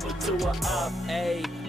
to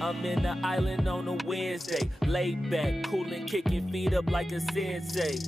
I'm in the island on a Wednesday. Laid back, coolin', kicking feet up like a sensei.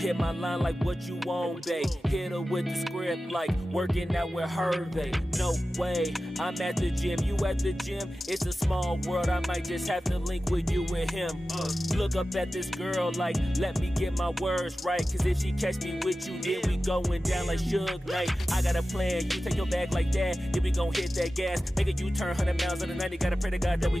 Hit my line like what you want, babe. Hit her with the script like working out with Hervey. No way, I'm at the gym, you at the gym. It's a small world, I might just have to link with you and him. Look up at this girl like, let me get my words right. Cause if she catch me with you, then we going down like Suge Knight. I got a plan, you take your bag like that, then we gon' hit that gas. Make a U-turn, 100 miles on the 90, gotta pray to God that we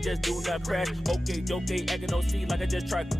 just do not crash. Okay, okay, acting no see like I just tried.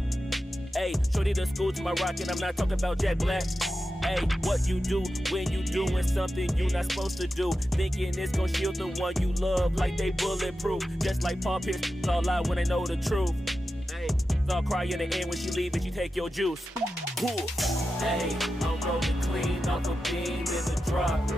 Hey, shorty the school to my rocket, I'm not talking about Jack Black. Hey, what you do when you doing something you not supposed to do? Thinking it's gonna shield the one you love like they bulletproof. Just like Paul Pierce, it's all lie when they know the truth. Hey, all cry in the end when she leave and you take your juice. Cool. Hey, I'm rolling clean off a beam in the drop.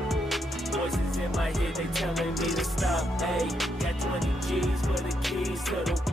Voices in my head, they telling me to stop. Hey, got 20 G's for the keys to the.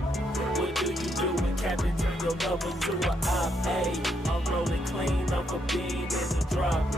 Your lover to a op? Hey, I'm rolling clean off a beam in the drop.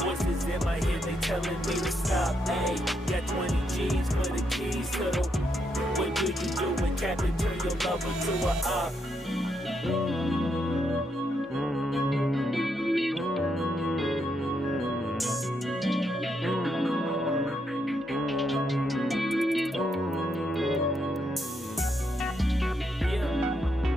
Voices in my head, they telling me to stop. Hey, got 20 G's for the keys to the. What do you do when Captain turn your lover to a op?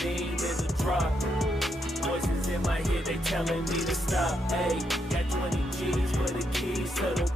15 is a drop. Voices in my head, they telling me to stop. Hey, got 20 G's for the keys to the.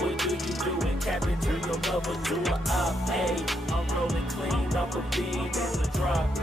What do you do when tapping to your lover to a op? Hey, I'm rolling clean off a beam is a drop.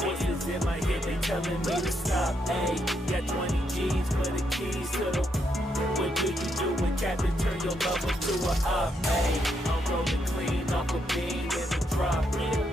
Voices in my head, they telling me to stop. Hey, got 20 G's for the keys to the. What do you do when tapping turn your lover to a op? Hey, I'm rolling clean off a beam is a drop. Yeah.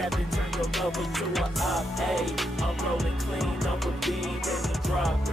Captain turn your lover to a op? Hey, I'm rolling clean off a beam in the drop.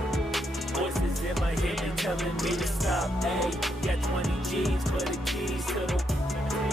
Voices in my head, they telling me to stop. Hey, got 20 G's for the keys to the.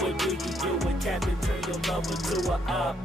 What do you do when Captain turn your lover to a op?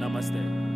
Namaste.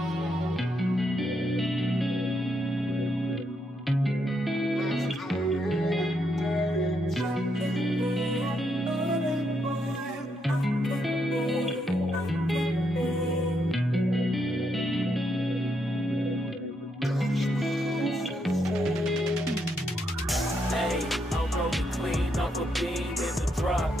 Beam in the drop.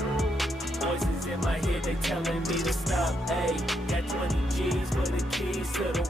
Voices in my head, they telling me to stop. Hey, got 20 G's for the keys to the.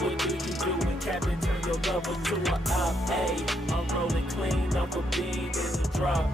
What do you do when Captain turn your lover to a op? Hey, I'm rolling clean off a beam in the drop.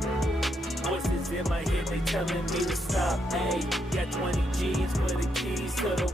Voices in my head, they telling me to stop. Hey, got 20 G's for the keys to the.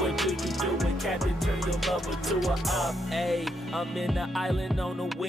What do you do when Captain turn your lover to a op? Hey, I'm in the island on the wind.